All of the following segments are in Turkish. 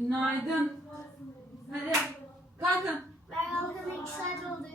Günaydın. Hadi kalkın. Ben kalkalı iki saat oldu.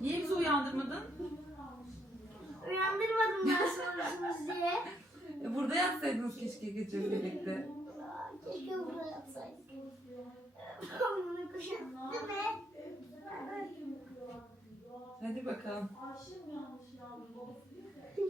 Niye bizi uyandırmadın? Uyandırmadım ben sorumsuz diye. E, burada yatsaydınız keşke gece birlikte. Keşke burada yatsaydık. Ben bunu kuşattım ve Hadi bakalım.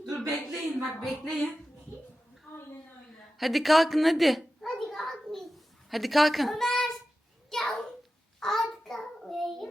Dur bekleyin bak bekleyin. Hadi kalkın hadi. Hadi kalkın. Ömer gel artık kalkmayayım.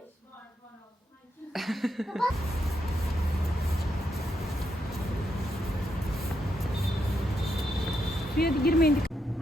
Kapat.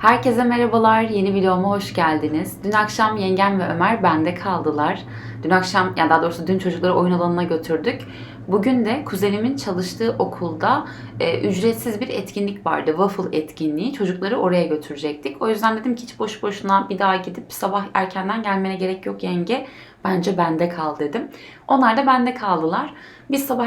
Herkese merhabalar, yeni videoma hoş geldiniz. Dün akşam yengem ve Ömer bende kaldılar. Dün akşam, yani daha doğrusu dün çocukları oyun alanına götürdük. Bugün de kuzenimin çalıştığı okulda e, ücretsiz bir etkinlik vardı. Waffle etkinliği. Çocukları oraya götürecektik. O yüzden dedim ki hiç boş boşuna bir daha gidip sabah erkenden gelmene gerek yok yenge. Bence bende kal dedim. Onlar da bende kaldılar. Biz sabah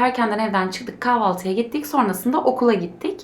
erkenden evden çıktık, kahvaltıya gittik. Sonrasında okula gittik.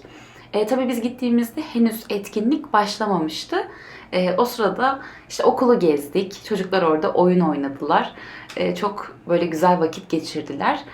E, tabii biz gittiğimizde henüz etkinlik başlamamıştı. E, o sırada işte okulu gezdik. Çocuklar orada oyun oynadılar. E, çok böyle güzel vakit geçirdiler.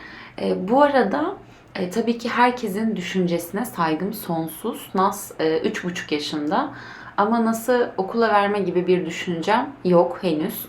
E, bu arada e, tabii ki herkesin düşüncesine saygım sonsuz. Nas e, 3,5 yaşında. Ama Nas'ı okula verme gibi bir düşüncem yok henüz.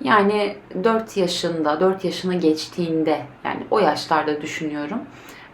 Yani 4 yaşında, 4 yaşını geçtiğinde yani o yaşlarda düşünüyorum.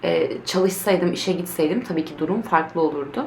Ee, çalışsaydım, işe gitseydim tabii ki durum farklı olurdu.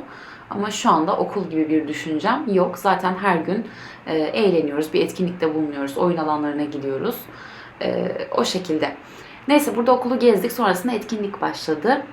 Ama şu anda okul gibi bir düşüncem yok. Zaten her gün e, eğleniyoruz, bir etkinlikte bulunuyoruz, oyun alanlarına gidiyoruz. E, o şekilde. Neyse burada okulu gezdik. Sonrasında etkinlik başladı.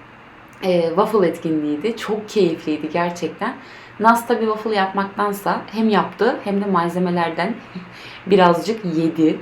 E, waffle etkinliğiydi. Çok keyifliydi gerçekten. Nas tabii waffle yapmaktansa hem yaptı hem de malzemelerden birazcık yedi.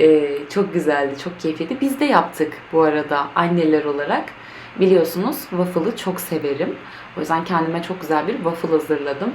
E, çok güzeldi, çok keyifliydi. Biz de yaptık bu arada anneler olarak. Biliyorsunuz waffle'ı çok severim. O yüzden kendime çok güzel bir waffle hazırladım.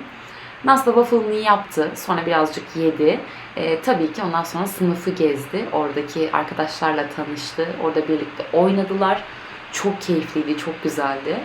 Nas da waffle'ını yaptı. Sonra birazcık yedi. E, tabii ki ondan sonra sınıfı gezdi. Oradaki arkadaşlarla tanıştı. Orada birlikte oynadılar. Çok keyifliydi, çok güzeldi.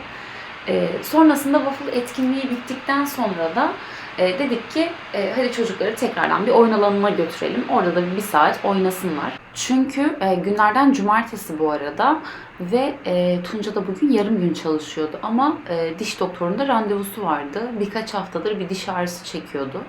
E, sonrasında waffle etkinliği bittikten sonra da e, dedik ki e, hadi çocukları tekrardan bir oyun alanına götürelim. Orada da bir saat oynasınlar. Çünkü e, günlerden cumartesi bu arada ve e, Tunca da bugün yarım gün çalışıyordu ama e, diş doktorunda randevusu vardı. Birkaç haftadır bir diş ağrısı çekiyordu.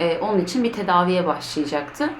E, onun için bir tedaviye başlayacaktı.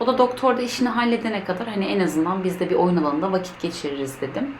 O da doktorda işini halledene kadar hani en azından biz de bir oyun alanında vakit geçiririz dedim.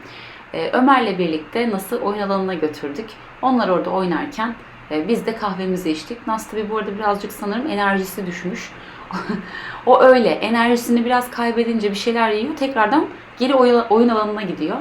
E, Ömer'le birlikte nasıl oyun alanına götürdük. Onlar orada oynarken e, biz de kahvemizi içtik. Nas tabi bu arada birazcık sanırım enerjisi düşmüş. o öyle enerjisini biraz kaybedince bir şeyler yiyor. Tekrardan geri oy- oyun alanına gidiyor.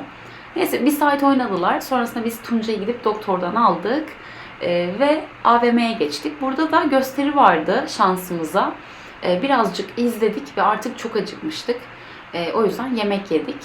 Neyse bir saat oynadılar. Sonrasında biz Tunca'ya gidip doktordan aldık. E, ve AVM'ye geçtik. Burada da gösteri vardı şansımıza. E, birazcık izledik ve artık çok acıkmıştık. E, o yüzden yemek yedik.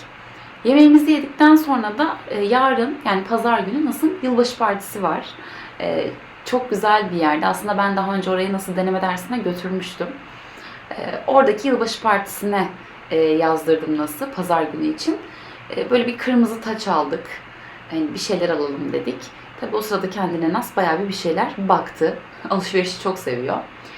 Yemeğimizi yedikten sonra da e, yarın yani pazar günü nasıl yılbaşı partisi var. E, çok güzel bir yerde. Aslında ben daha önce orayı nasıl deneme dersine götürmüştüm. E, oradaki yılbaşı partisine e, yazdırdım nasıl pazar günü için. E, böyle bir kırmızı taç aldık. Yani bir şeyler alalım dedik. Tabi o sırada kendine Nas bayağı bir bir şeyler baktı. Alışverişi çok seviyor.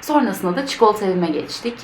Sonrasında da çikolata evime geçtik.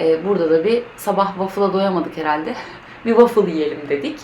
E, burada da bir sabah waffle'a doyamadık herhalde. bir waffle yiyelim dedik.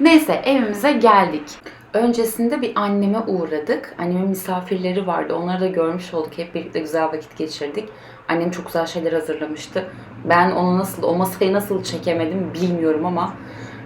Neyse evimize geldik. Öncesinde bir anneme uğradık. Annemin misafirleri vardı. Onları da görmüş olduk. Hep birlikte güzel vakit geçirdik. Annem çok güzel şeyler hazırlamıştı. Ben onu nasıl, o masayı nasıl çekemedim bilmiyorum ama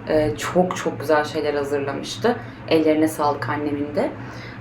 e, çok çok güzel şeyler hazırlamıştı. Ellerine sağlık annemin de.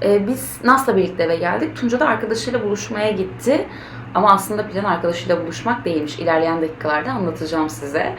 E, biz Nas'la birlikte eve geldik. Tunca da arkadaşıyla buluşmaya gitti. Ama aslında plan arkadaşıyla buluşmak değilmiş. İlerleyen dakikalarda anlatacağım size.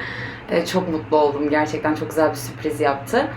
E, çok mutlu oldum. Gerçekten çok güzel bir sürpriz yaptı.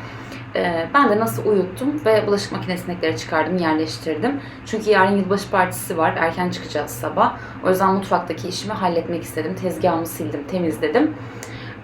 E, ben de nasıl uyuttum ve bulaşık makinesindekileri çıkardım, yerleştirdim. Çünkü yarın yılbaşı partisi var. Erken çıkacağız sabah. O yüzden mutfaktaki işimi halletmek istedim. Tezgahımı sildim, temizledim.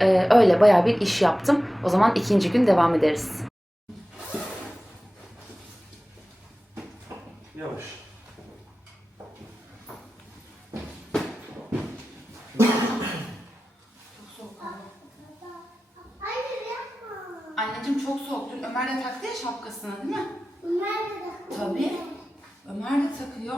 E, öyle bayağı bir iş yaptım. O zaman ikinci gün devam ederiz. Yavaş. Anne taktı ya şapkasını değil mi? Ömer de takıyor. Tabii. Ömer de takıyor.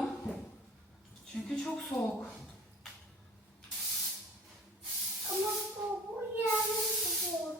Çünkü çok soğuk. Ama bu, bu yani soğuk.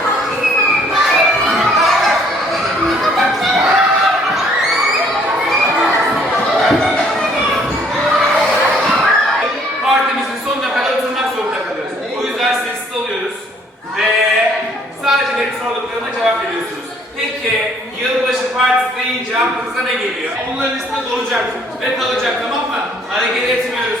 deyince aklınıza ne geliyor? Onların listesi olacak ve kalacak tamam mı? Hareket etmiyoruz.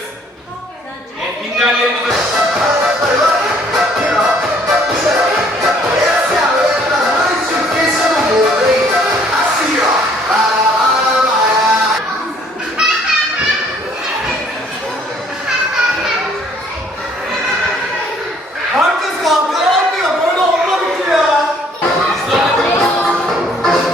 Evet, minderlerimiz...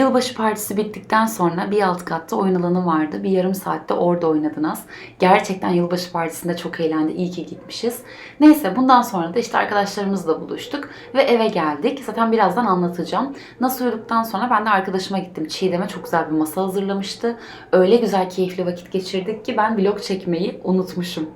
Yılbaşı partisi bittikten sonra bir alt katta oyun alanı vardı. Bir yarım saatte orada oynadınız. Gerçekten yılbaşı partisinde çok eğlendi. İyi ki gitmişiz. Neyse bundan sonra da işte arkadaşlarımızla buluştuk ve eve geldik. Zaten birazdan anlatacağım. Nasıl uyuduktan sonra ben de arkadaşıma gittim. Çiğdem'e çok güzel bir masa hazırlamıştı. Öyle güzel keyifli vakit geçirdik ki ben vlog çekmeyi unutmuşum.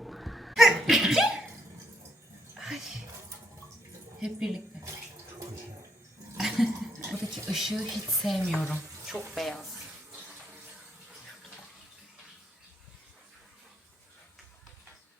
Hep birlikte. Buradaki ışığı hiç sevmiyorum. Çok beyaz.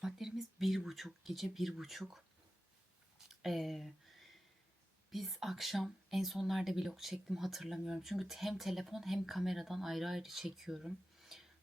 Saatlerimiz bir buçuk, gece bir buçuk. Ee, biz akşam en son nerede vlog çektim hatırlamıyorum. Çünkü hem telefon hem kameradan ayrı ayrı çekiyorum.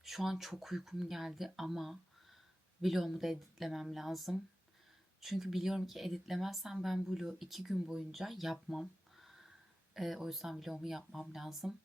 Şu an çok uykum geldi ama vlogumu da editlemem lazım. Çünkü biliyorum ki editlemezsem ben bu vlogu iki gün boyunca yapmam. Ee, o yüzden vlogumu yapmam lazım.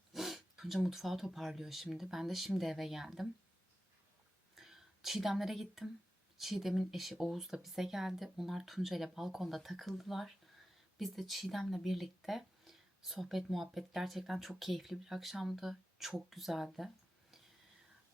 Tunca mutfağı toparlıyor şimdi. Ben de şimdi eve geldim. Çiğdemlere gittim. Çiğdem'in eşi Oğuz da bize geldi. Onlar Tunca ile balkonda takıldılar. Biz de Çiğdem'le birlikte sohbet muhabbet gerçekten çok keyifli bir akşamdı. Çok güzeldi.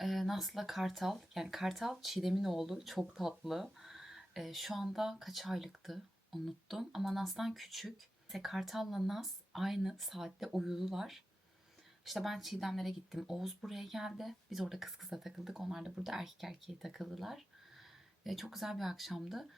Ee, Nas'la Kartal, yani Kartal Çiğdem'in oğlu çok tatlı. Ee, şu anda kaç aylıktı unuttum ama Nas'tan küçük. İşte Kartal'la Nas aynı saatte uyudular. İşte ben Çiğdemlere gittim. Oğuz buraya geldi. Biz orada kız kıza takıldık. Onlar da burada erkek erkeğe takıldılar. Ee, çok güzel bir akşamdı.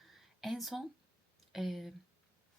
En son e,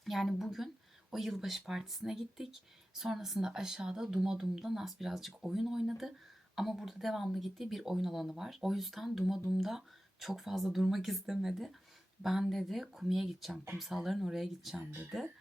yani bugün o yılbaşı partisine gittik. Sonrasında aşağıda Duma Dum'da Nas birazcık oyun oynadı. Ama burada devamlı gittiği bir oyun alanı var. O yüzden Duma Dum'da çok fazla durmak istemedi. Ben dedi kumiye gideceğim. Kumsalların oraya gideceğim dedi.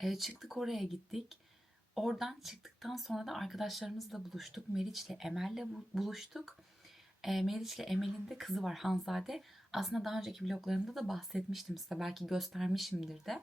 E, çıktık oraya gittik. Oradan çıktıktan sonra da arkadaşlarımızla buluştuk. Meriç'le Emel'le bu- buluştuk. E, Meriç'le Emel'in de kızı var Hanzade. Aslında daha önceki vloglarımda da bahsetmiştim size. Belki göstermişimdir de.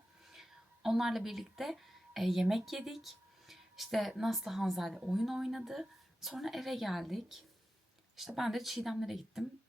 Onlarla birlikte e, yemek yedik. İşte Naslı Hanzade oyun oynadı. Sonra eve geldik. İşte ben de Çiğdemlere gittim.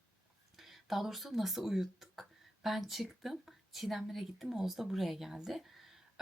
Daha doğrusu nasıl uyuttuk. Ben çıktım. Çiğdemlere gittim. Oğuz da buraya geldi.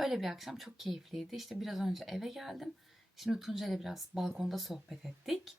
Öyle bir akşam çok keyifliydi. İşte biraz önce eve geldim. Şimdi Tunca ile biraz balkonda sohbet ettik.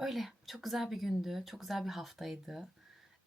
Öyle çok güzel bir gündü. Çok güzel bir haftaydı.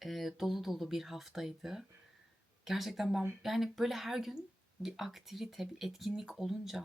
Ee, dolu dolu bir haftaydı. Gerçekten ben yani böyle her gün bir aktivite, bir etkinlik olunca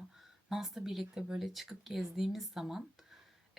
Nas'la birlikte böyle çıkıp gezdiğimiz zaman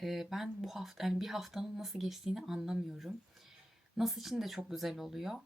e, ben bu hafta yani bir haftanın nasıl geçtiğini anlamıyorum. Nas için de çok güzel oluyor.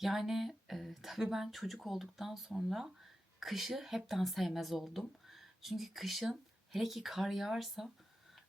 Yani e, tabii ben çocuk olduktan sonra kışı hepten sevmez oldum. Çünkü kışın hele ki kar yağarsa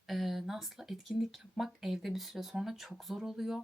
e, Nas'la etkinlik yapmak evde bir süre sonra çok zor oluyor.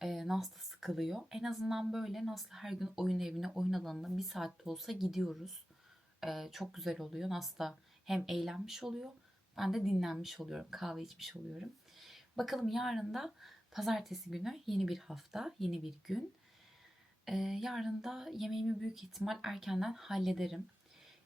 E, Nas da sıkılıyor. En azından böyle Nas'la her gün oyun evine, oyun alanına bir saatte olsa gidiyoruz. E, çok güzel oluyor. Nas da hem eğlenmiş oluyor, ben de dinlenmiş oluyorum, kahve içmiş oluyorum. Bakalım yarın da pazartesi günü yeni bir hafta, yeni bir gün. Ee, yarın da yemeğimi büyük ihtimal erkenden hallederim.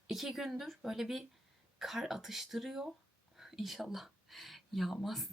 İki gündür böyle bir kar atıştırıyor. İnşallah yağmaz.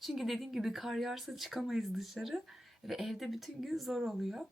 Çünkü dediğim gibi kar yağarsa çıkamayız dışarı. Ve evde bütün gün zor oluyor.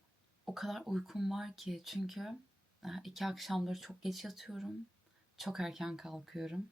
O kadar uykum var ki çünkü e, iki akşamdır çok geç yatıyorum. Çok erken kalkıyorum.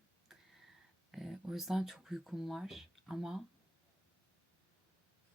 Ee, o yüzden çok uykum var. Ama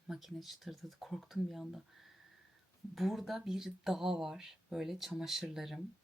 makine çıtırdadı. Korktum bir anda. Burada bir dağ var. Böyle çamaşırlarım.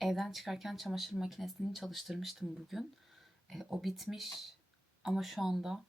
Evden çıkarken çamaşır makinesini çalıştırmıştım bugün. E, o bitmiş. Ama şu anda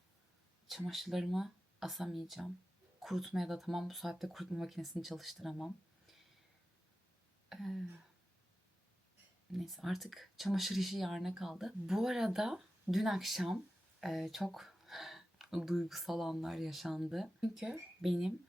çamaşırlarımı asamayacağım. Kurutmaya da tamam bu saatte kurutma makinesini çalıştıramam. Ee, neyse artık çamaşır işi yarına kaldı. Bu arada dün akşam e, çok duygusal anlar yaşandı. Çünkü benim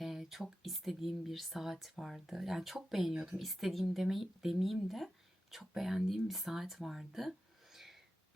e, çok istediğim bir saat vardı. Yani çok beğeniyordum. İstediğim demeyi, demeyeyim de çok beğendiğim bir saat vardı.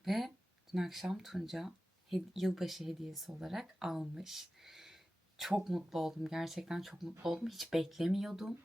Ve dün akşam Tunca yılbaşı hediyesi olarak almış. Çok mutlu oldum. Gerçekten çok mutlu oldum. Hiç beklemiyordum.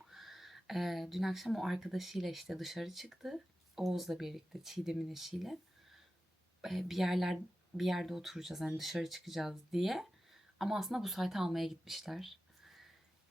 Ee, dün akşam o arkadaşıyla işte dışarı çıktı. Oğuz'la birlikte, Çiğdem'in eşiyle. Ee, bir yerler bir yerde oturacağız hani dışarı çıkacağız diye. Ama aslında bu saati almaya gitmişler.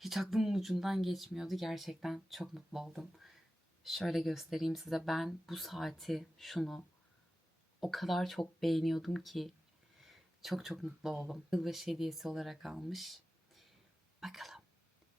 Hiç aklımın ucundan geçmiyordu. Gerçekten çok mutlu oldum. Şöyle göstereyim size. Ben bu saati, şunu o kadar çok beğeniyordum ki çok çok mutlu oldum. Yılbaşı hediyesi olarak almış. Bakalım.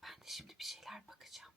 Ben de şimdi bir şeyler bakacağım.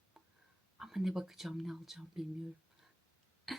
Ama ne bakacağım, ne alacağım bilmiyorum.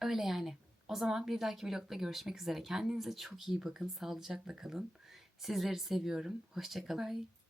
Öyle yani. O zaman bir dahaki vlogda görüşmek üzere. Kendinize çok iyi bakın. Sağlıcakla kalın. Sizleri seviyorum. Hoşçakalın. Bye.